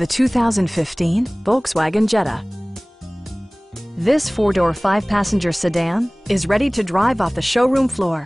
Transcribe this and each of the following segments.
the 2015 Volkswagen Jetta. This four-door, five-passenger sedan is ready to drive off the showroom floor.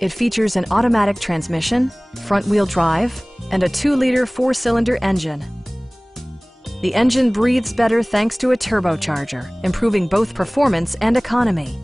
It features an automatic transmission, front-wheel drive, and a 2-liter four-cylinder engine. The engine breathes better thanks to a turbocharger, improving both performance and economy.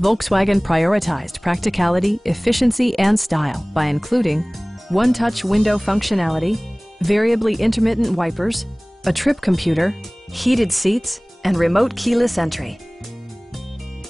Volkswagen prioritized practicality, efficiency, and style by including one-touch window functionality, variably intermittent wipers, a trip computer, heated seats, and remote keyless entry.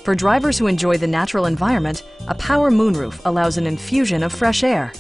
For drivers who enjoy the natural environment, a power moonroof allows an infusion of fresh air.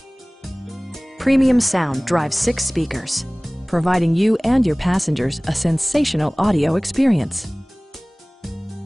Premium sound drives six speakers, providing you and your passengers a sensational audio experience.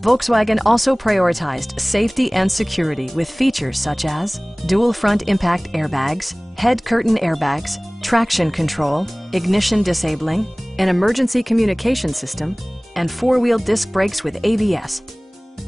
Volkswagen also prioritized safety and security with features such as dual front impact airbags, head curtain airbags, traction control, ignition disabling, an emergency communication system, and four-wheel disc brakes with ABS.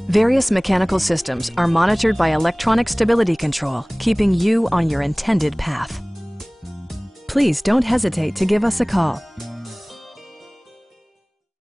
Various mechanical systems are monitored by electronic stability control, keeping you on your intended path. Please don't hesitate to give us a call.